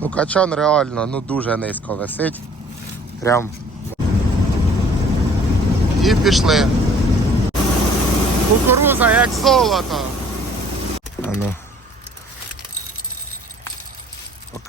Ну качан реально ну дуже низько висить. Прям. І пішли. Кукуруза як золото. А ну. Ок.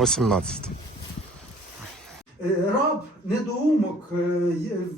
18. Е, Раб, недоумок, е,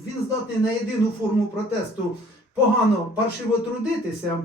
він здатний на єдину форму протесту погано паршиво трудитися,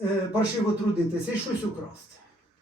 е, паршиво трудитися і щось украсти.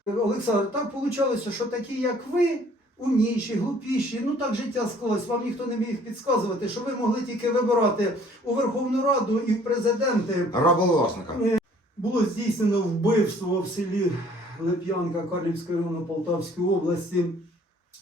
Е, Олександр, так вийшло, що такі, як ви, умніші, глупіші, ну так життя склалось, вам ніхто не міг підказувати, що ви могли тільки вибирати у Верховну Раду і в президенти. Рабовласника. Було здійснено вбивство в селі Леп'янка Карлівського району Полтавської області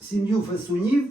сім'ю Фесунів.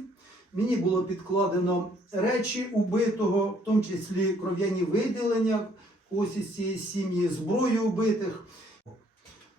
Мені було підкладено речі убитого, в тому числі кров'яні виділення когось із цієї сім'ї, зброю убитих.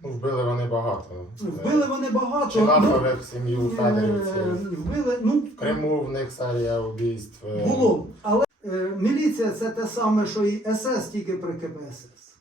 Ну, вбили вони багато. Вбили вони багато. Чинахових сім'ю Е, Федорівців. Вбили, ну, В Криму в них серія убійств. е, було. Але е, міліція це те саме, що і СС, тільки при КПСС.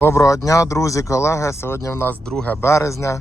Доброго дня, друзі, колеги. Сьогодні в нас 2 березня.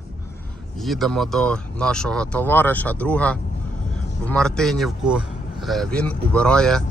Їдемо до нашого товариша, друга в Мартинівку. Е, Він убирає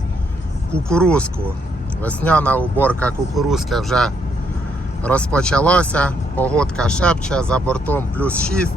кукурузку. Весняна уборка кукурузки вже розпочалася. Погодка шепче, за бортом плюс 6.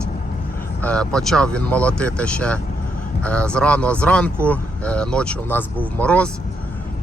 Е, Почав він молотити ще е, зрано зранку. Ночі у нас був мороз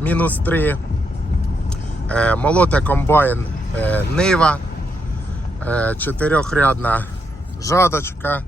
мінус 3. Е, Молоте комбайн Нива, чотирьохрядна жаточка.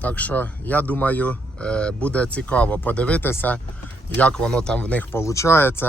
Так що я думаю, буде цікаво подивитися, як воно там в них виходить.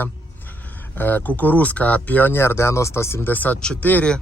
Кукурузка Піонер 9074,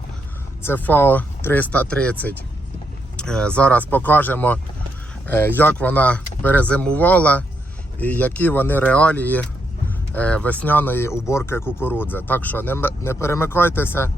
це ФАО 330. Е, Зараз покажемо, е, як вона перезимувала і які вони реалії е, весняної уборки кукурудзи. Так що не, перемикайтеся,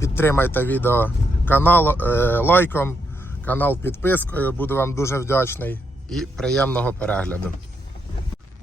підтримайте відео канал е, лайком, канал підпискою. Буду вам дуже вдячний і приємного перегляду.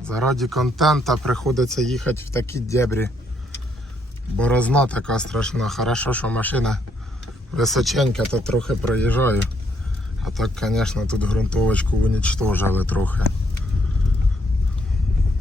Заради контента приходиться їхати в такі дебрі. Борозна така страшна. Хорошо, що машина височенька, то трохи проїжджаю. А так, звісно, тут ґрунтовочку унічтожили трохи.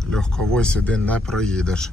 Легковой сюди не проїдеш.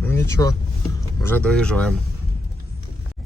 Ну нічого, вже доїжджаємо.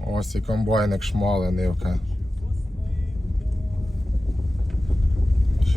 Ось і комбайник шмали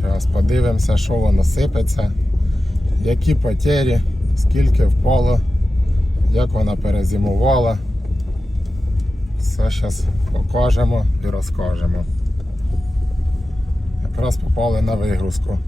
Зараз подивимося, що воно сипеться, які потері, скільки впало, як вона перезимувала. Все зараз покажемо і розкажемо. Якраз попали на вигрузку.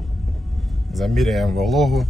Заміряємо вологу.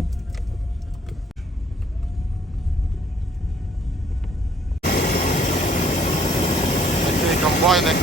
Такий комбайник.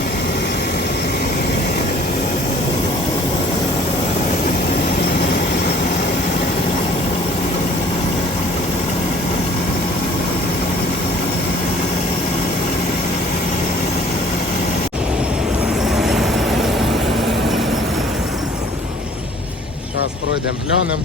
Зараз пройдемо глянемо.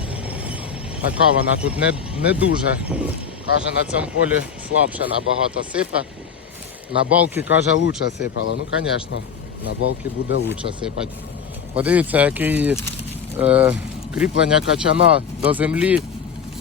Така вона тут не, не дуже. Каже, на цьому полі слабше набагато сипе. На балки, каже, лучше сипало. Ну, звісно, на балки буде лучше сипати. Подивіться, який е, кріплення качана до землі.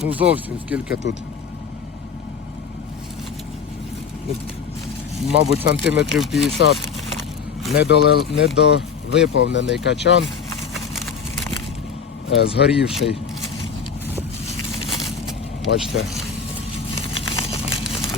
Ну зовсім скільки тут. Ну, мабуть, сантиметрів 50 недоле- недовиповнений качан згорівший. Бачите.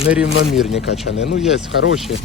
Нерівномірні качани. Ну, є хороші.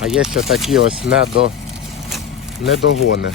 А є ще такі ось недо... недогони.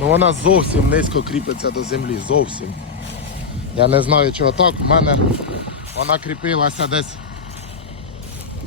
Ну вона зовсім низько кріпиться до землі, зовсім. Я не знаю чого так. У мене вона кріпилася десь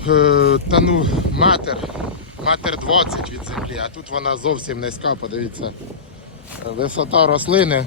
е, та ну метр, метр двадцять від землі, а тут вона зовсім низька, подивіться. Висота рослини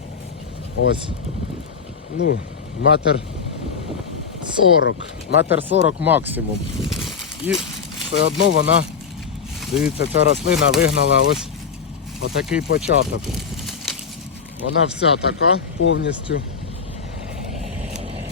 ось. Ну, метр сорок, метр сорок максимум. І все одно вона, дивіться, ця рослина вигнала ось отакий початок. Вона вся така повністю.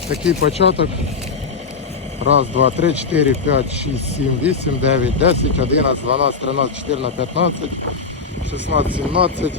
Такий початок. Раз, два, три, чотири, п'ять, шість, сім, вісім, дев'ять, десять, одинадцять, дванадцять, тринадцять, чотирнадцять, п'ятнадцять, шістнадцять, сімнадцять,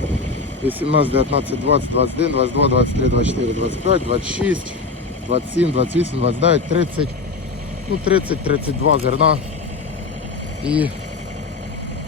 вісімнадцять, дев'ятнадцять, двадцять, двадцять один, двадцять два, двадцять три, двадцять чотири, двадцять п'ять, двадцять шість, двадцять сім, двадцять вісім, двадцять дев'ять, тридцять, ну 30, 32 зерна. І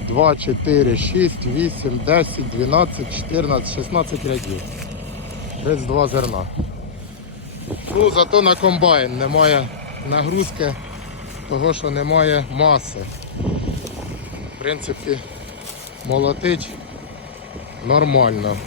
2, 4, 6, 8, 10, 12, 14, 16 рядів. 32 зерна. Ну, зато на комбайн немає нагрузки, того що немає маси. В принципі, молотить нормально.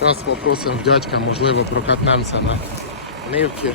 Зараз попросимо дядька, можливо, прокатнемося на нивки.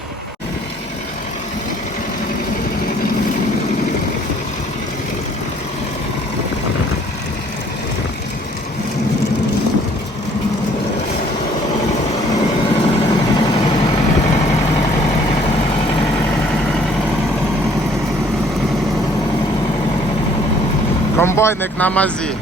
Комбайник на мазі.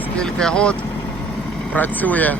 Скільки год працює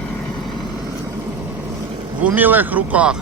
в умілих руках.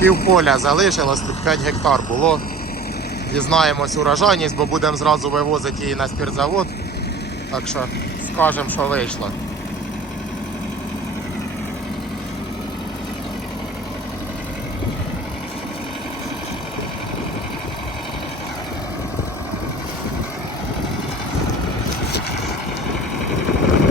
Півполя залишилось, тут 5 гектар було. Дізнаємось урожайність, бо будемо зразу вивозити її на спіртзавод. Так що скажемо, що вийшло.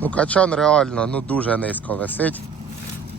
Ну, качан реально ну, дуже низько висить.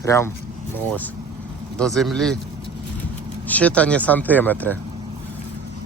Прям ну, ось до землі. Щитані сантиметри.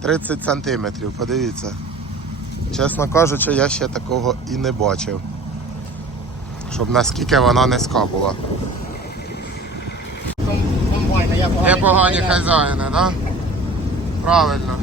30 сантиметрів, подивіться. Чесно кажучи, я ще такого і не бачив. Щоб наскільки вона низька була. Поганий. Непогані хазяїни, так? Да? Правильно.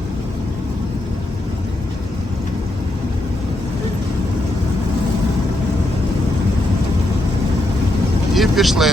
І пішли.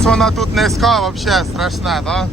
Щось вона тут низька, взагалі страшне, так? Да?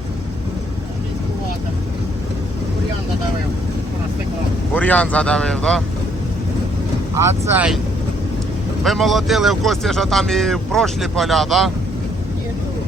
Бур'ян задавив. Бур'ян задавив, так? Да? А цей. Ви молотили в кості, що там і в прошлі поля, так? Да? Ні, ну,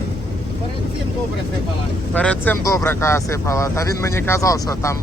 перед цим добре сипала. Перед цим добре кая сипала, та він мені казав, що там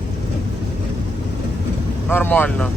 нормально.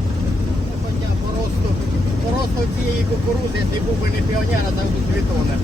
Хоча по росту, по росту цієї кукурузи, якщо був би не піонер, а там тут дві тони.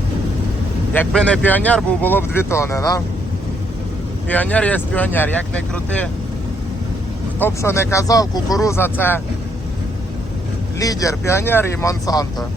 Якби не піонер був, було б дві тони, да? Піонер є піонер, як не крути. Хто б що не казав, кукуруза це лідер, піонер і Монсанто.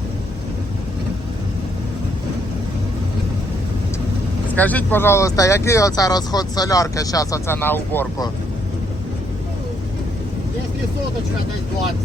Скажіть, пожалуйста, який оце розход солярки зараз оце на уборку? Якщо соточка, десь 20,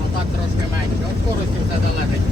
а так трошки менше. От скорості все залежить.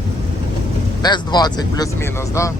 Десь 20 плюс-мінус, да?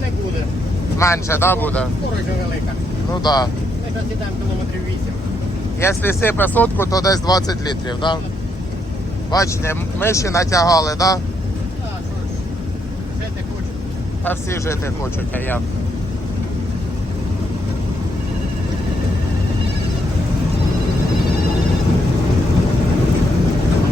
Не буде. Менше, да, буде? Скорость велика. Ну так. Ми зараз кілометрів 8. Якщо сипе сотку, то десь 20 літрів, да? Бачите, миші натягали, да? Так, що ж, жити хочуть. Та всі жити хочуть, а я.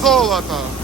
Кукуруза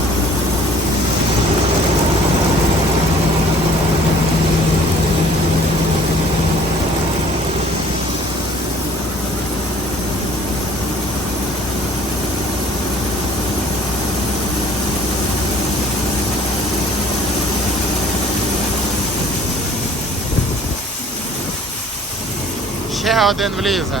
ще один влізе.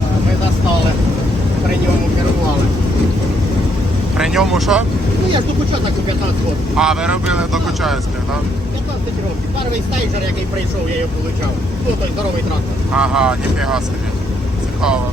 Ми застали, при ньому керували. При ньому що? Ну я ж до початку 15 років. А, ви робили до Кучаївських, так? 15 років. Перший стейджер, який прийшов, я його получав. Ну той здоровий трактор. Ага, ніфіга собі. Цікаво.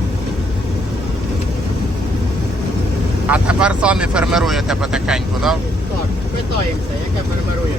А тепер самі фермеруєте потихеньку, так? Так, питаємося, яке фермерує.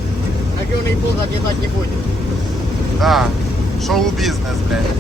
Районний позад не так не буде. Да. Шоу-бізнес, блядь.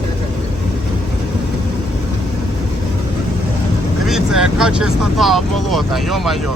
Дивіться, яка чистота обмолота, йо-майо.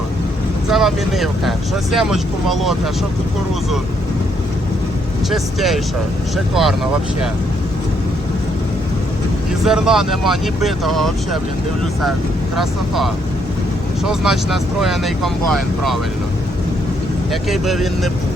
Це вам і. Що семочку молота, що кукурузу. Чистейше, шикарно вообще. І зерна нема, ні битого вообще, блін, дивлюся. Красота. Що значить настроєний комбайн правильно? Який би він не був.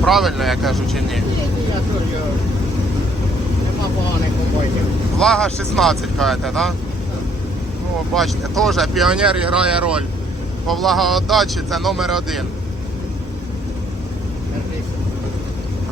Правильно я кажу чи ні? Ні, ні, я теж. Нема поганих комбайнів. Влага 16 кажете, да? Ну, бачите, теж піонер грає роль. По влагоотдачі це номер один.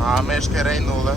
А мишки рейнули.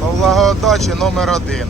По влагоотдачі номер один.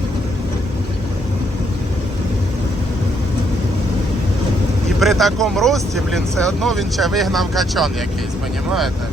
При такому рості, блін, все одно він ще вигнав качан якийсь, понімаєте?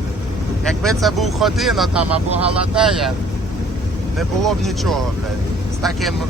Якби це був ходина там або галатея, не було б нічого, блядь, з, таким, е,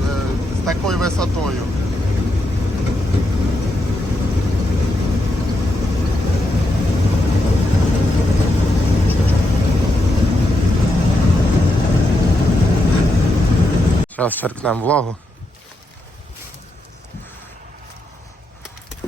з такою висотою. Зараз черкнемо влагу.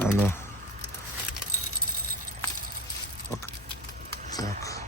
А ну. Ок. Так.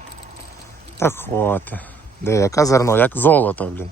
Так хвати. Де, яке зерно? Як золото, блін.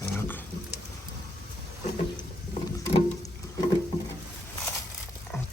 Так. Оп.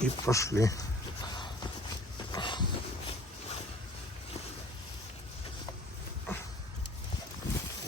І пошли.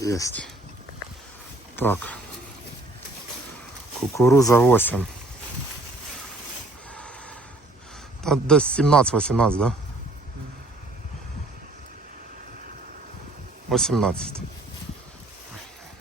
Есть. Так. Кукуруза 8. Та десь 17-18, да? 18.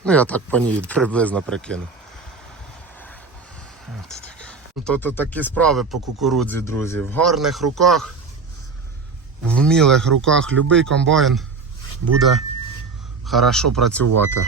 Ну я так по ній приблизно прикину. То такі справи по кукурудзі, друзі. В гарних руках, в вмілих руках будь-який комбайн буде хорошо працювати.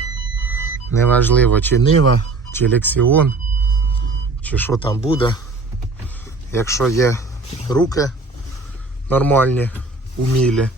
Неважливо, чи Нива, чи Лексіон, чи що там буде. Якщо є руки нормальні, умілі,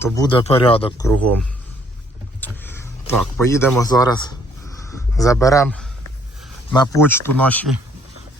то буде порядок кругом. Так, поїдемо зараз, заберемо на почту наші.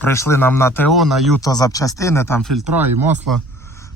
Прийшли нам на ТО, на Юто запчастини, там фільтра і масло.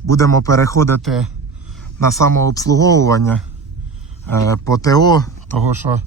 Будемо переходити на самообслуговування е, по ТО, того що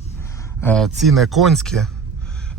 е, ціни конські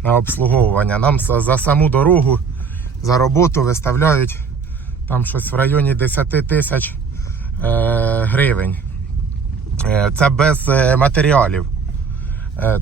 на обслуговування. Нам за за саму дорогу, за роботу виставляють там щось в районі 10 тисяч е, гривень. Е, Це без е, матеріалів.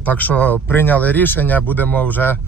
Так що прийняли рішення, будемо вже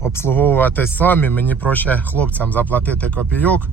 обслуговуватись самі. Мені проще хлопцям заплатити копійок,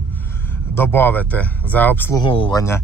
додати за обслуговування.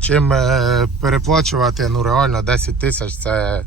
Чим переплачувати, ну реально 10 тисяч це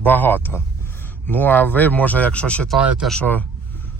багато. Ну а ви, може, якщо вважаєте, що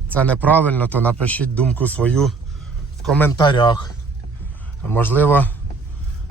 це неправильно, то напишіть думку свою коментарях. Можливо,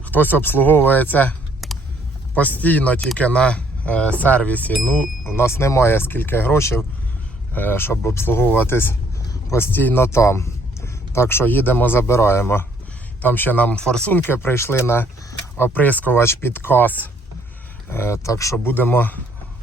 хтось обслуговується постійно тільки на е, сервісі. Ну, у нас немає скільки грошей, е, щоб обслуговуватись постійно там. Так що їдемо, забираємо. Там ще нам форсунки прийшли на оприскувач під кас. Е, Так що будемо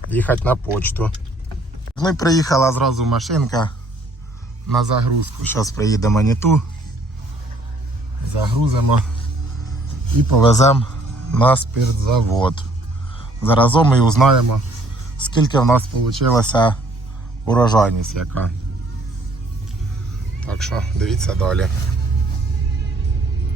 їхати на почту. І приїхала зразу машинка на загрузку. Зараз приїде маніту. Загрузимо і повеземо на спиртзавод. Заразом ми узнаємо, скільки в нас вийшла урожайність яка. Так що дивіться далі.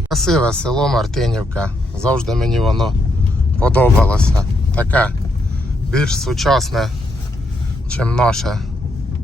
Красиве село Мартинівка. Завжди мені воно подобалося. Таке більш сучасне, ніж наше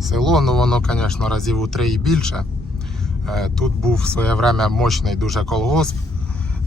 село. Ну воно, звісно, разів у три і більше. Е, Тут був в своє время мощний дуже колгосп,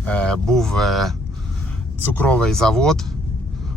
Е, був е, цукровий завод,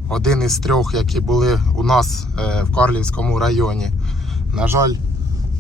один із трьох, які були у нас в Карлівському районі. На жаль,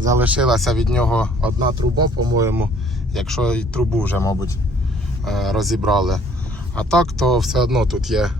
залишилася від нього одна труба, по-моєму, якщо і трубу вже, мабуть, розібрали. А так, то все одно тут є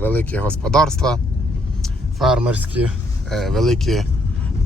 великі господарства фермерські, великі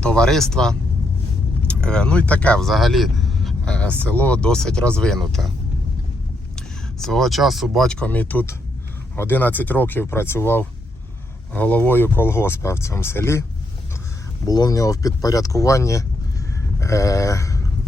товариства. Ну і таке взагалі село досить розвинуте. Свого часу батько мій тут 11 років працював головою колгоспа в цьому селі. Було в нього в підпорядкуванні е,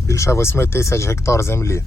більше 8 тисяч гектар землі.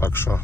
Так що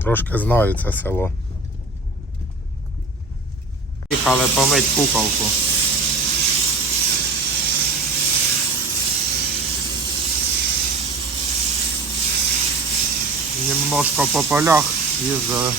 трошки знаю це село. Їхали помить куколку. Немножко по полях їздили.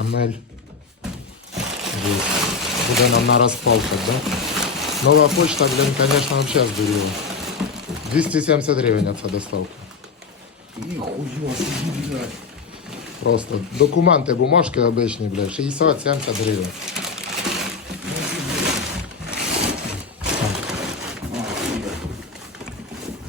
Амель. Буде нам на розпалках, да? Нова почта, блин, конечно, вообще сдурила. 270 гривень ця доставка. Ніхуя собі, блядь. Просто документи, бумажки обичні, блядь, 60-70 гривень.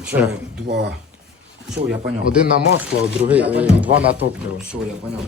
Все, два. Все, я понял. Один на масло, другий, Я понял. два на топливо. Все, я понял.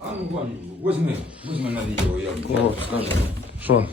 А ну, Вань, возьми, возьми на відео, я Кого? скажу. Що?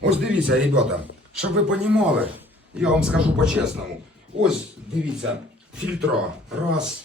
Ось дивіться, ребята, щоб ви понімали, я вам скажу по-чесному. Ось дивіться, фільтра. Раз.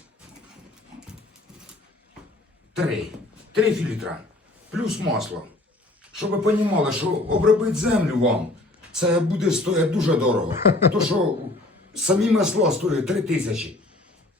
Три. Три фільтра. Плюс масло. Щоб ви понімали, що обробити землю вам, це буде стоїти дуже дорого. То що самі масла стоять три тисячі.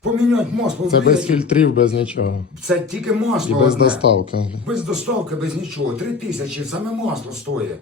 Поміняти масло Це без фільтрів, без нічого. Це тільки І масло. без одне. доставки. Без доставки, без нічого. Три тисячі саме масло стоїть.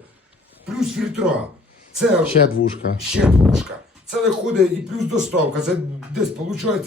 Плюс фільтра. Це Ще двушка. ще двушка. Це виходить і плюс доставка. Це десь виходить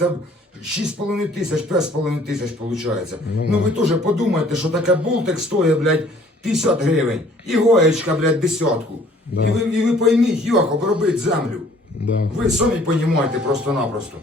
6,5 тисяч, 5,5 тисяч виходить. Ну ви теж подумайте, що таке болтик стоїть, блядь, 50 гривень. І гоєчка, блядь, десятку. Да. І, ви, і ви пойміть, як обробити землю. Да. Ви самі розумієте просто-напросто.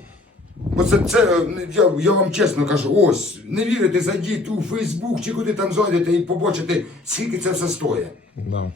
Бо це, я, я вам чесно кажу, ось, не вірите, зайдіть у Фейсбук чи куди там зайдете і побачите, скільки це все стоїть. Да.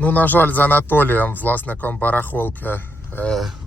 Ну, на жаль, з Анатолієм, власником барахолки, е,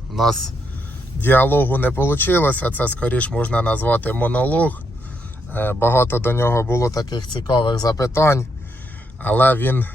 у нас діалогу не вийшло. Це скоріш можна назвати монолог. Е, багато до нього було таких цікавих запитань, але він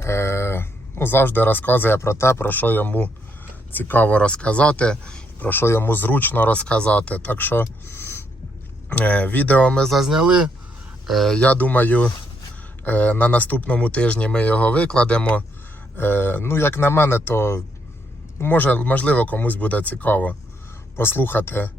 е, ну, завжди розказує про те, про що йому цікаво розказати, про що йому зручно розказати. Так що е, відео ми зазняли. Е, я думаю, Е, На наступному тижні ми його викладемо. Ну, як на мене, то може, можливо, комусь буде цікаво послухати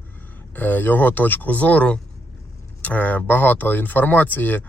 його точку зору. Багато інформації.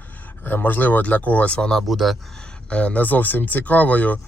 Можливо, для когось вона буде не зовсім цікавою.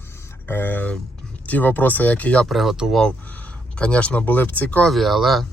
Ті вопроси, які я приготував, звісно, були б цікаві, але,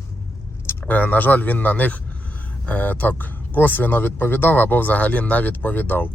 е, на жаль, він на них е, так косвенно відповідав або взагалі не відповідав.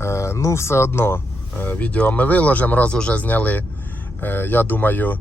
Е, Ну, все одно, відео ми виложимо, раз уже зняли. Я думаю,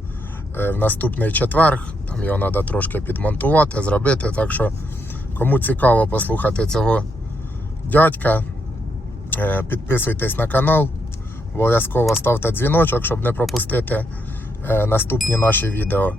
в наступний четверг. Там його треба трошки підмонтувати, зробити. Так що, кому цікаво послухати цього дядька, підписуйтесь на канал. Обов'язково ставте дзвіночок, щоб не пропустити наступні наші відео.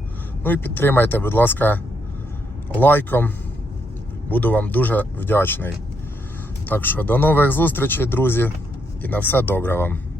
Ну і підтримайте, будь ласка, лайком. Буду вам дуже вдячний. Так що до нових зустрічей, друзі, і на все добре вам.